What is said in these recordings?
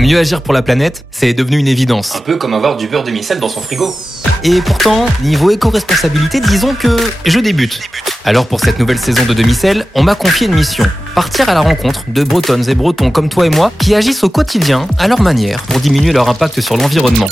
Mieux agir pour la planète, c'est devenu une évidence. Un peu comme avoir du beurre demi-sel dans son frigo. Et pourtant, niveau éco-responsabilité, disons que je débute. Alors pour cette nouvelle saison de demi-sel, on m'a confié une mission. Partir à la rencontre de bretonnes et bretons comme toi et moi qui agissent au quotidien, à leur manière, pour diminuer leur impact sur l'environnement.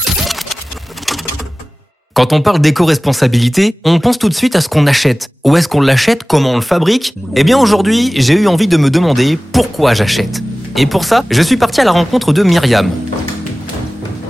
Quand on parle d'éco-responsabilité, on pense tout de suite à ce qu'on achète. Où est-ce qu'on l'achète? Comment on le fabrique? Eh bien aujourd'hui, j'ai eu envie de me demander pourquoi j'achète. Et pour ça, je suis parti à la rencontre de Myriam.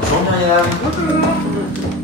Bonjour Myriam.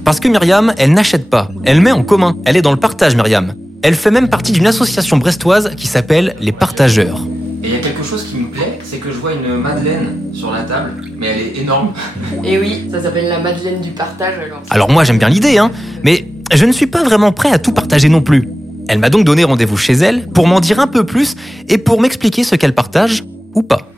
Parce que Myriam, elle n'achète pas, elle met en commun, elle est dans le partage Myriam. Elle fait même partie d'une association brestoise qui s'appelle les Partageurs. Et il y a quelque chose qui me plaît, c'est que je vois une madeleine sur la table, mais elle est énorme. Et oui, ça s'appelle la Madeleine du partage alors. Alors moi j'aime bien l'idée, hein, mais je ne suis pas vraiment prêt à tout partager non plus. Elle m'a donc donné rendez-vous chez elle pour m'en dire un peu plus et pour m'expliquer ce qu'elle partage ou pas.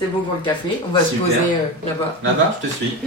C'est bon pour le café, on va Super. se poser euh, là-bas. Là-bas, je te suis.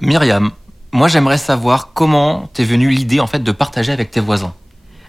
Myriam, moi j'aimerais savoir comment t'es venue l'idée en fait de partager avec tes voisins.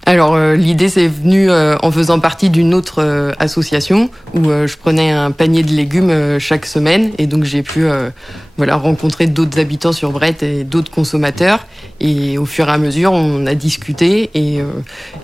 Alors euh, l'idée c'est venu euh, en faisant partie d'une autre euh, association où euh, je prenais un panier de légumes euh, chaque semaine et donc j'ai pu euh, voilà rencontrer d'autres habitants sur Brett et d'autres consommateurs et au fur et à mesure on a discuté et, euh,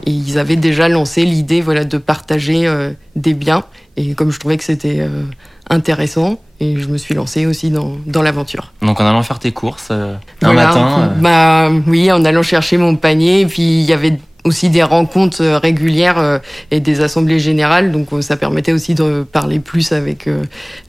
et ils avaient déjà lancé l'idée voilà de partager euh, des biens et comme je trouvais que c'était euh, intéressant et je me suis lancée aussi dans, dans l'aventure. Donc en allant faire tes courses euh, un Voilà, matin. euh, Bah oui, en allant chercher mon panier. Et puis il y avait aussi des rencontres euh, régulières euh, et des assemblées générales. Donc euh, ça permettait aussi de parler plus avec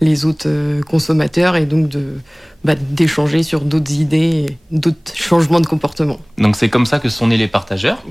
les autres consommateurs et donc bah, d'échanger sur d'autres idées, d'autres changements de comportement. Donc c'est comme ça que sont nés les partageurs?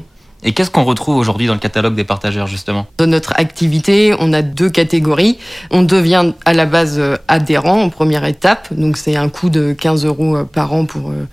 Et qu'est-ce qu'on retrouve aujourd'hui dans le catalogue des partageurs justement? Dans notre activité, on a deux catégories. On devient à la base euh, adhérent en première étape. Donc c'est un coût de 15 euros euh, par an pour euh,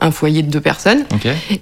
un- foyer de deux personnes.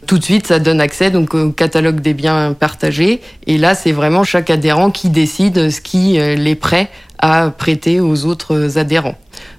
Tout de suite, ça donne accès donc au catalogue des biens partagés. Et là, c'est vraiment chaque adhérent qui décide ce qui est prêt à prêter aux autres adhérents.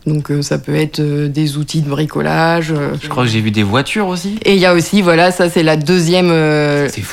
Donc euh, ça peut être euh, des outils de bricolage. euh, Je crois que j'ai vu des voitures aussi. et il y a aussi, voilà, ça c'est la deuxième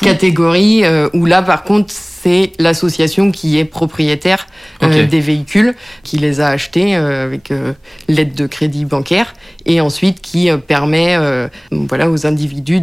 catégorie où là, par contre, c'est l'association qui est propriétaire des véhicules, qui les a achetés avec l'aide de crédit bancaire, et ensuite qui permet, voilà, aux individus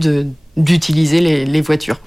d'utiliser les, les voitures.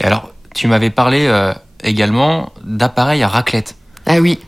Et alors, tu m'avais parlé également d'appareils à raclette. Ah oui,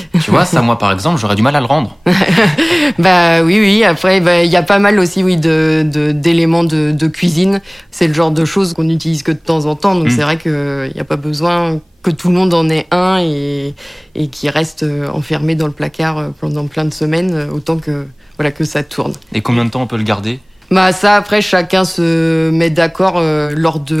Tu vois, ça, moi, par exemple, j'aurais du mal à le rendre. bah oui, oui. Après, bah, il y a pas mal aussi, oui, de de- d'éléments de, de cuisine. C'est le genre de choses qu'on n'utilise que de temps en temps. Donc Mm. c'est vrai qu'il n'y a pas besoin que tout le monde en ait un et, et qui reste euh, enfermé dans le placard euh, pendant plein de semaines, euh, autant que voilà que ça tourne. Et combien de temps on peut le garder? Bah ça, après, chacun se met d'accord lors de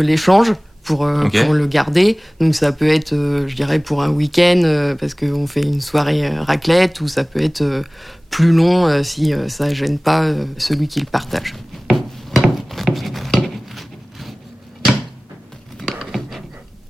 l'échange. Pour, euh, pour le garder. Donc ça peut être, euh, je dirais, pour un week-end, euh, parce qu'on fait une soirée raclette, ou ça peut être plus long si ça gêne pas celui qui le partage.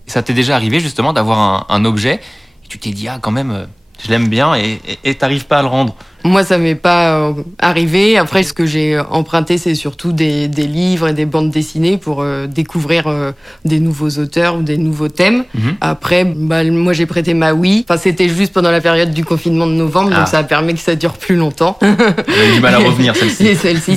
Ça t'est déjà arrivé justement d'avoir un, un objet et tu t'es dit, ah, quand même, je l'aime bien et t'arrives pas à le rendre. Moi, ça m'est pas euh, arrivé. Après, ce que j'ai emprunté, c'est surtout des, des livres et des bandes dessinées pour euh, découvrir euh, des nouveaux auteurs ou des nouveaux thèmes. Mhm. Après, bah, moi, j'ai prêté ma Wii. Enfin, c'était juste pendant la période du confinement de novembre, Ah. donc ça a permis que ça dure plus longtemps. J'avais du mal à revenir celle-ci. Et celle-ci,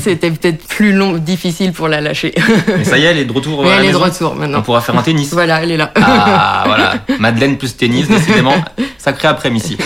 c'était peut-être plus long, difficile pour la lâcher. Mais ça y est, elle est de retour Mais à la elle est de retour On maintenant. pourra faire un tennis. Voilà, elle est là. Ah, voilà. Madeleine plus tennis, décidément. Sacré après-midi.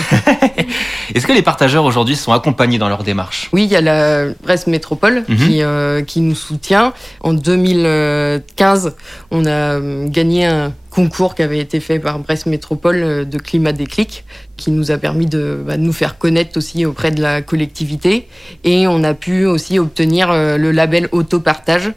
Est-ce que les partageurs aujourd'hui sont accompagnés dans leur démarche Oui, il y a la Brest Métropole Mhm. qui, euh, qui nous soutient. En 2015, on a euh, gagné un concours qui avait été fait par Brest Métropole euh, de climat déclic, qui nous a permis de bah, de nous faire connaître aussi auprès de la collectivité. Et on a pu aussi obtenir le label autopartage.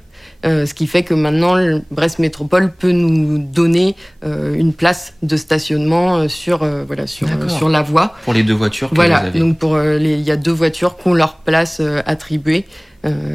Euh, ce qui fait que maintenant, le Brest Métropole peut nous donner euh, une place de stationnement euh, sur, voilà, sur, sur la voie. pour les deux voitures que Voilà, vous avez donc pour il y a deux voitures qui ont leur place attribuée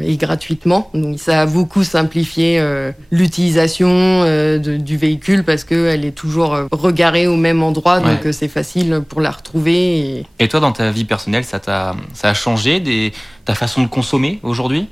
et gratuitement. Donc ça a beaucoup simplifié euh, l'utilisation euh, du véhicule parce qu'elle est toujours regarée au même endroit, donc euh, c'est facile pour la retrouver. Et... Et toi, dans ta vie personnelle, ça, t'a, ça a changé des, ta façon de consommer aujourd'hui?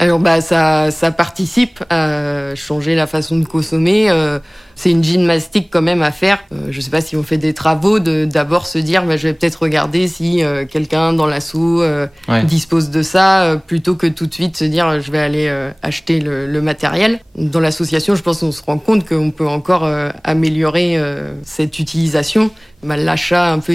Alors bah ça, ça participe à changer la façon de consommer. euh, c'est une gymnastique quand même à faire. Euh, je sais pas si on fait des travaux, de d'abord se dire, bah, je vais peut-être regarder si euh, quelqu'un dans l'assaut euh, Ouais. dispose de ça, euh, plutôt que tout de suite se dire, je vais aller acheter le, le matériel. Dans l'association, je pense qu'on se rend compte qu'on peut encore améliorer cette utilisation. Bah, L'achat un peu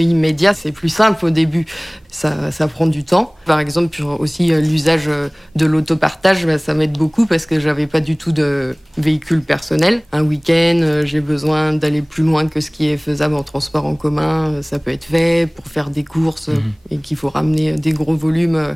immédiat, c'est plus simple au début. Ça, ça prend du temps. Par exemple, pour aussi l'usage de l'autopartage, bah, ça m'aide beaucoup parce que j'avais pas du tout de véhicule personnel. Un week-end, j'ai besoin d'aller plus loin que ce qui est faisable en transport en commun. Euh, Ça peut être fait pour faire des courses euh, Mhm. et qu'il faut ramener des gros volumes. euh,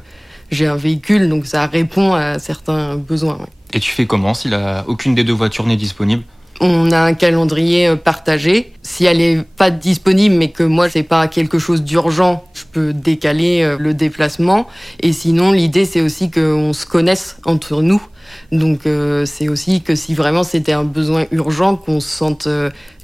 J'ai un véhicule, donc ça répond à certains besoins. ouais. Et tu fais comment si la... aucune des deux voitures n'est disponible? On a un calendrier euh, partagé. Si elle est pas disponible, mais que moi c'est pas quelque chose d'urgent, je peux décaler euh, le déplacement. Et sinon, l'idée c'est aussi qu'on se connaisse entre nous. Donc euh, c'est aussi que si vraiment c'était un besoin urgent, qu'on se sente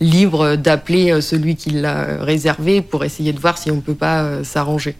libre d'appeler celui qui l'a réservé pour essayer de voir si on peut pas s'arranger.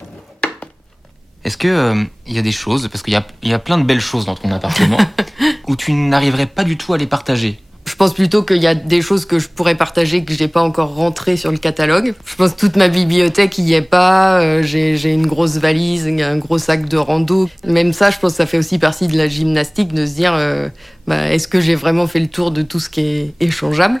Est-ce que euh, il y a des choses, parce qu'il y y a plein de belles choses dans ton appartement, où tu n'arriverais pas du tout à les partager? Je pense plutôt qu'il y a des choses que je pourrais partager que j'ai pas encore rentrées sur le catalogue. Je pense que toute ma bibliothèque y est pas. euh, j'ai une grosse valise, un gros sac de rando. Même ça, je pense que ça fait aussi partie de la gymnastique de se dire euh, bah, est-ce que j'ai vraiment fait le tour de tout ce qui est échangeable?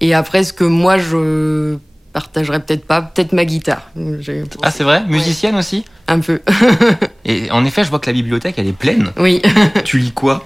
Et après, ce que moi je partagerais peut-être pas, peut-être ma guitare. Ah, c'est vrai? Musicienne aussi? Un peu. Et en effet, je vois que la bibliothèque, elle est pleine. oui. tu lis quoi?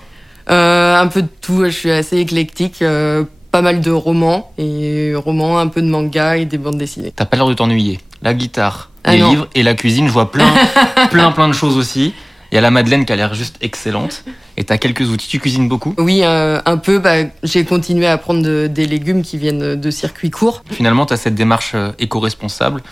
Euh, un peu de tout, je suis assez éclectique. euh, pas mal de romans, et romans, un peu de manga et des bandes dessinées. T'as pas l'air de t'ennuyer. La guitare, Ah les non. livres et la cuisine, je vois plein, plein, plein de choses aussi. Il y a la Madeleine qui a l'air juste excellente. Et t'as quelques outils. Tu cuisines beaucoup? Oui, euh, un peu. Bah, j'ai continué à prendre de- des légumes qui viennent de circuits courts. Finalement, t'as cette démarche éco-responsable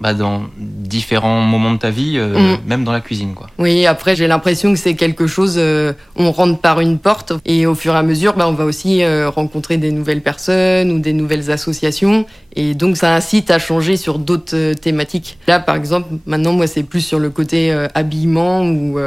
bah, dans différents moments de ta vie, euh, Mm. même dans la cuisine, quoi. Oui, après, j'ai l'impression que c'est quelque chose. euh, on rentre par une porte et au fur et à mesure, bah, on va aussi euh, rencontrer des nouvelles personnes ou des nouvelles associations. Et donc, ça incite à changer sur d'autres euh, thématiques. Là, par exemple, maintenant, moi, c'est plus sur le côté habillement où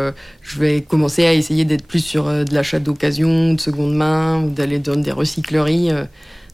je vais commencer à essayer d'être plus sur de l'achat d'occasion, de seconde main ou d'aller dans des recycleries.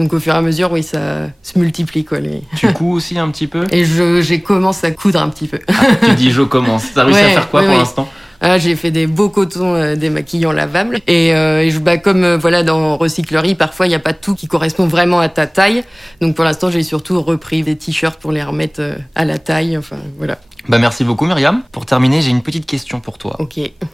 Donc, au fur et à mesure, oui, ça se multiplie, quoi. Les... Tu couds aussi un petit peu Et je, j'ai commencé à coudre un petit peu. Tu dis je commence. T'as réussi à faire quoi oui, pour oui. l'instant Ah, j'ai fait des beaux cotons euh, démaquillants lavables et, euh, et je bah comme euh, voilà dans recyclerie parfois il n'y a pas tout qui correspond vraiment à ta taille donc pour l'instant j'ai surtout repris des t-shirts pour les remettre euh, à la taille enfin voilà Bah merci beaucoup Myriam. Pour terminer, j'ai une petite question pour toi. ok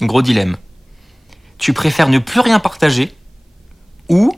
Gros dilemme. Tu préfères ne plus rien partager ou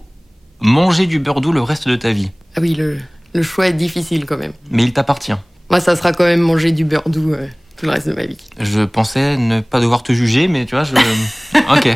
manger du beurre doux le reste de ta vie. Ah oui le, le choix est difficile quand même. Mais il t'appartient. moi ça sera quand même manger du beurre doux euh, tout le reste de ma vie. Je pensais ne pas devoir te juger, mais tu vois, je... ok.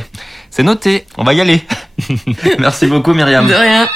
C'est noté, on va y aller. merci beaucoup Myriam. de rien.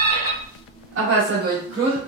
Ah bah ça doit être Claude.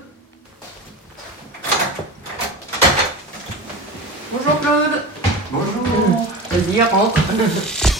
Bonjour Claude. Bonjour. Vas-y rentre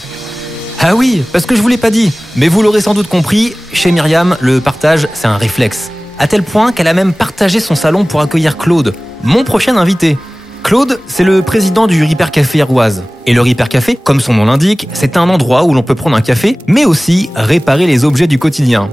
Ah oui, parce que je vous l'ai pas dit. Mais vous l'aurez sans doute compris, chez Myriam, le partage, c'est un réflexe. À tel point qu'elle a même partagé son salon pour accueillir Claude, mon prochain invité. Claude, c'est le président du Ripper Café Aroise. Et le Ripper Café, comme son nom l'indique, c'est un endroit où l'on peut prendre un café, mais aussi réparer les objets du quotidien.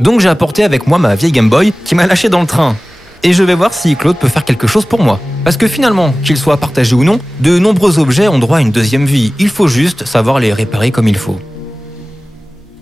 Donc j'ai apporté avec moi ma vieille Game Boy qui m'a lâché dans le train. Et je vais voir si Claude peut faire quelque chose pour moi. Parce que finalement, qu'il soit partagé ou non, de nombreux objets ont droit à une deuxième vie. Il faut juste savoir les réparer comme il faut.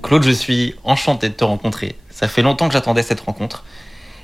Claude, je suis enchanté de te rencontrer. Ça fait longtemps que j'attendais cette rencontre.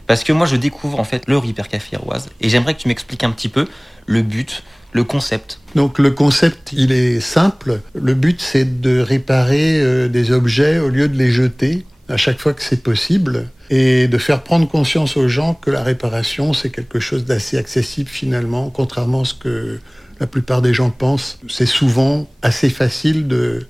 Parce que moi, je découvre en fait le Ripper Café Aroise. Et j'aimerais que tu m'expliques un petit peu le but, le concept. Donc le concept, il est simple. Le but, c'est de réparer euh, des objets au lieu de les jeter à chaque fois que c'est possible et de faire prendre conscience aux gens que la réparation, c'est quelque chose d'assez accessible finalement, contrairement à ce que la plupart des gens pensent. C'est souvent assez facile de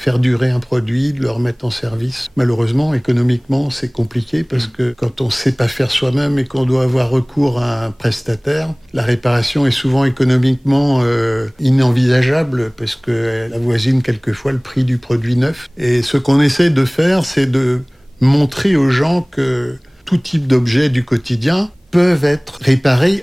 faire durer un produit, de le remettre en service. Malheureusement, économiquement, c'est compliqué parce que quand on ne sait pas faire soi-même et qu'on doit avoir recours à un prestataire, la réparation est souvent économiquement euh, inenvisageable parce qu'elle avoisine quelquefois le prix du produit neuf. Et ce qu'on essaie de faire, c'est de montrer aux gens que tout type d'objets du quotidien peuvent être réparés,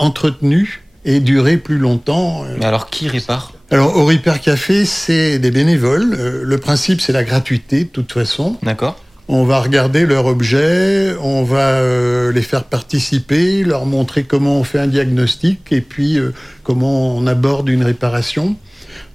entretenus et durer plus longtemps. Mais alors, qui répare? Alors, au Repair Café, c'est des bénévoles. Euh, le principe, c'est la gratuité, de toute façon. D'accord. On va regarder leur objet, on va euh, les faire participer, leur montrer comment on fait un diagnostic et puis euh, comment on aborde une réparation.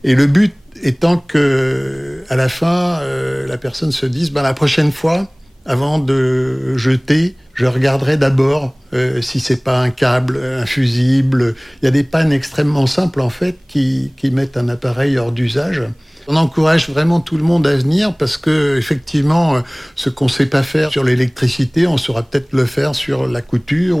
Et le but étant que, à la fin, la personne se dise, ben, la prochaine fois, avant de jeter, je regarderai d'abord euh, si c'est pas un câble, un fusible. Il y a des pannes extrêmement simples en fait qui, mettent un appareil hors d'usage. On encourage vraiment tout le monde à venir parce que effectivement, euh, ce qu'on sait pas faire sur l'électricité, on saura peut-être le faire sur la couture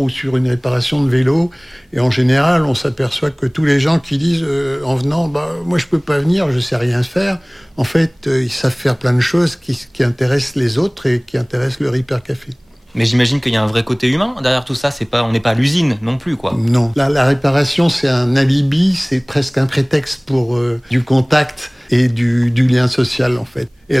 ou sur une réparation de vélo. Et en général, on s'aperçoit que tous les gens qui disent euh, en venant, bah moi je peux pas venir, je sais rien faire. En fait, euh, ils savent faire plein de choses qui, qui intéressent les autres et qui intéressent le Repair Café. Mais j'imagine qu'il y a un vrai côté humain derrière tout ça. C'est pas, on n'est pas à l'usine non plus, quoi. Non, la, la réparation c'est un alibi, c'est presque un prétexte pour euh, du contact et du, du, lien social en fait. Et à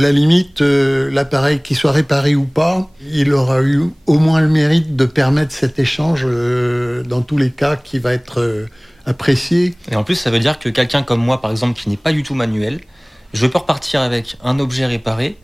la limite, euh, l'appareil qui soit réparé ou pas, il aura eu au moins le mérite de permettre cet échange euh, dans tous les cas qui va être apprécié. Et en plus, ça veut dire que quelqu'un comme moi, par exemple, qui n'est pas du tout manuel, je peux repartir avec un objet réparé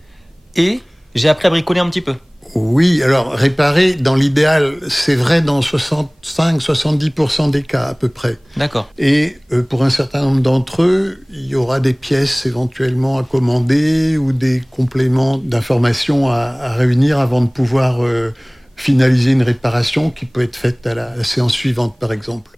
et j'ai appris à bricoler un petit peu. Oui, alors réparer, dans l'idéal, c'est vrai dans 65-70% des cas à peu près. D'accord. Et euh, pour un certain nombre d'entre eux, il y aura des pièces éventuellement à commander ou des compléments d'informations à, à, réunir avant de pouvoir euh, finaliser une réparation qui peut être faite à la, à la séance suivante, par exemple.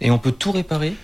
Et on peut tout réparer?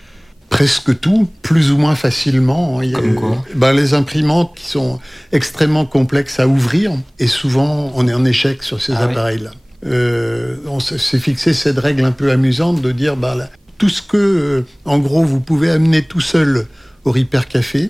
Presque tout, plus ou moins facilement. Il y a, Comme quoi ben, Les imprimantes qui sont extrêmement complexes à ouvrir, et souvent on est en échec sur ces ah appareils-là. Oui. Euh, on s'est fixé cette règle un peu amusante de dire là, tout ce que, euh, en gros, vous pouvez amener tout seul au Repair Café,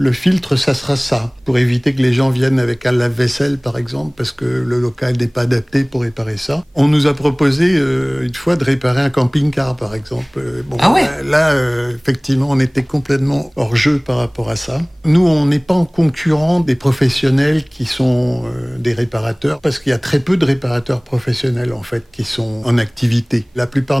le filtre, ça sera ça, pour éviter que les gens viennent avec un lave-vaisselle, par exemple, parce que le local n'est pas adapté pour réparer ça. On nous a proposé euh, une fois de réparer un camping-car, par exemple. Bon, ah ouais Là, euh, effectivement, on était complètement hors jeu par rapport à ça. Nous, on n'est pas en concurrent des professionnels qui sont euh, des réparateurs, parce qu'il y a très peu de réparateurs professionnels, en fait, qui sont en activité. La plupart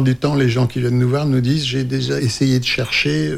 du temps, les gens qui viennent nous voir nous disent, j'ai déjà essayé de chercher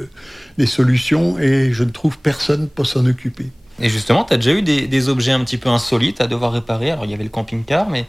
des solutions et je ne trouve personne pour s'en occuper. Et justement, tu as déjà eu des, des, objets un petit peu insolites à devoir réparer Alors, il y avait le camping-car, mais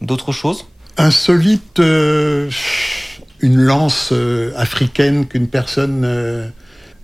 d'autres choses? Insolite, euh, une lance euh, africaine qu'une personne, euh,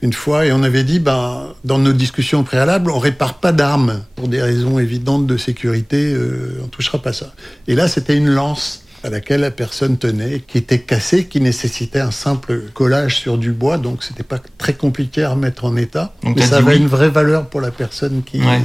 une fois, et on avait dit, ben, dans nos discussions préalables, on répare pas d'armes pour des raisons évidentes de sécurité, on touchera pas ça. Et là, c'était une lance à laquelle la personne tenait, qui était cassée, qui nécessitait un simple collage sur du bois, donc c'était pas très compliqué à remettre en état. Donc mais ça avait oui. une vraie valeur pour la personne qui, Ouais.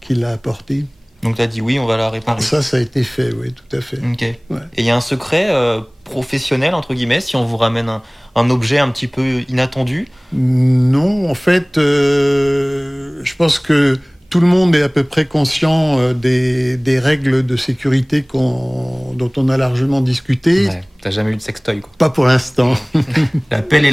qui l'a apporté. Donc tu as dit oui, on va la réparer. Ça, ça a été fait, oui, tout à fait. Ok. Et il y a un secret euh, professionnel, entre guillemets, si on vous ramène un, un objet un petit peu inattendu? Non, en fait, euh, je pense que tout le monde est à peu près conscient euh, des, des règles de sécurité qu'on- dont on a largement discuté. Ouais. T'as jamais eu de sextoy, quoi. Pas pour l'instant. L'appel est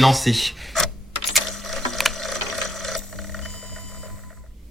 lancé.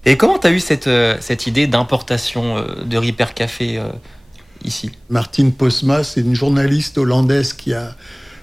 Et comment t'as eu cette, euh, cette idée d'importation euh, de Repair Café euh, ici? Martine Posma, c'est une journaliste hollandaise qui a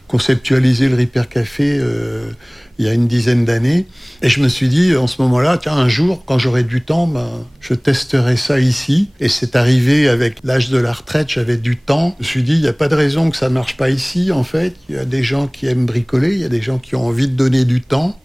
conceptualisé le Repair Café euh, il y a une dizaine d'années. Et je me suis dit, en ce moment-là, tiens, un jour, quand j'aurai du temps, ben, je testerai ça ici. Et c'est arrivé avec l'âge de la retraite, j'avais du temps. Je me suis dit, il n'y a pas de raison que ça marche pas ici, en fait. Il y a des gens qui aiment bricoler, il y a des gens qui ont envie de donner du temps.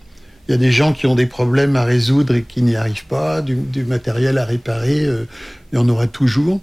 Il y a des gens qui ont des problèmes à résoudre et qui n'y arrivent pas, du, du matériel à réparer, euh, il y en aura toujours.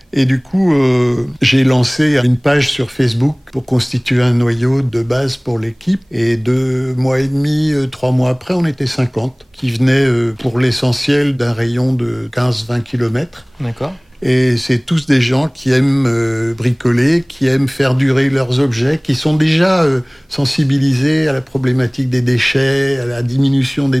Et du coup, euh, j'ai lancé une page sur Facebook pour constituer un noyau de base pour l'équipe. Et deux mois et demi, euh, trois mois après, on était 50 qui venaient euh, pour l'essentiel d'un rayon de 15-20 km. D'accord Et c'est tous des gens qui aiment euh, bricoler, qui aiment faire durer leurs objets, qui sont déjà euh, sensibilisés à la problématique des déchets, à la diminution des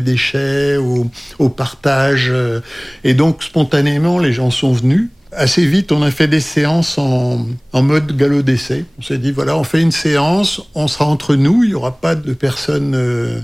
déchets, au, au partage. euh. et donc, spontanément, les gens sont venus. Assez vite, on a fait des séances en, en mode galop d'essai. On s'est dit, voilà, on fait une séance, on sera entre nous, il n'y aura pas de personnes euh,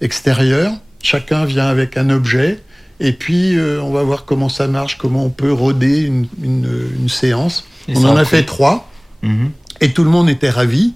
extérieures. Chacun vient avec un objet. Et puis, euh, on va voir comment ça marche, comment on peut roder une, une, une séance. Et on en a fait trois. Mhm. Et tout le monde était ravi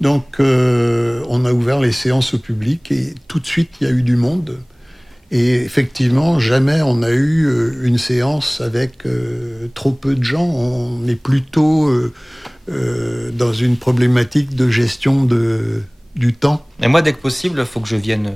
Donc euh, on a ouvert les séances au public et tout de suite il y a eu du monde. Et effectivement, jamais on a eu euh, une séance avec euh, trop peu de gens. On est plutôt euh, dans une problématique de gestion de, du temps. Et moi, dès que possible, il faut que je vienne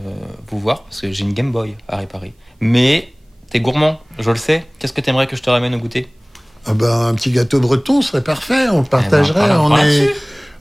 vous voir parce que j'ai une Game Boy à réparer. Mais t'es gourmand, je le sais. Qu'est-ce que t'aimerais que je te ramène au goûter? Ah ben, Un petit gâteau breton serait parfait, on le Eh ben, partagerait. on on, parlera est, dessus.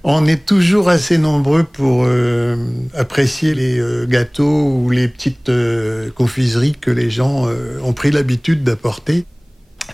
On est toujours assez nombreux pour euh, apprécier les euh, gâteaux ou les petites euh, confiseries que les gens ont pris l'habitude d'apporter.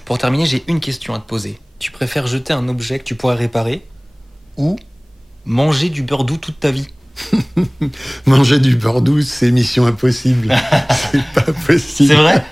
Pour terminer, j'ai une question à te poser. Tu préfères jeter un objet que tu pourrais réparer ou manger du beurre doux toute ta vie Manger du beurre douce, c'est mission impossible. c'est pas possible. C'est vrai?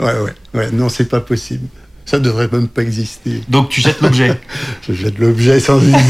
Ouais, ouais, ouais. Non, c'est pas possible. Ça devrait même pas exister. Donc tu jettes l'objet. Je jette l'objet sans hésiter.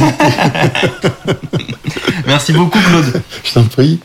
Merci beaucoup Claude. Je t'en prie.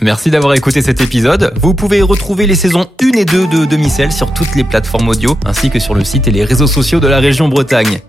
Merci d'avoir écouté cet épisode. Vous pouvez retrouver les saisons 1 et 2 de Demi-Sel sur toutes les plateformes audio, ainsi que sur le site et les réseaux sociaux de la région Bretagne.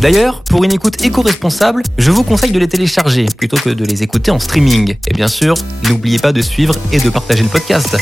D'ailleurs, pour une écoute éco-responsable, je vous conseille de les télécharger plutôt que de les écouter en streaming. Et bien sûr, n'oubliez pas de suivre et de partager le podcast.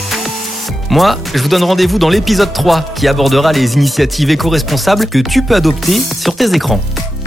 Moi, je vous donne rendez-vous dans l'épisode 3 qui abordera les initiatives éco-responsables que tu peux adopter sur tes écrans.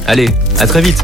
Allez, à très vite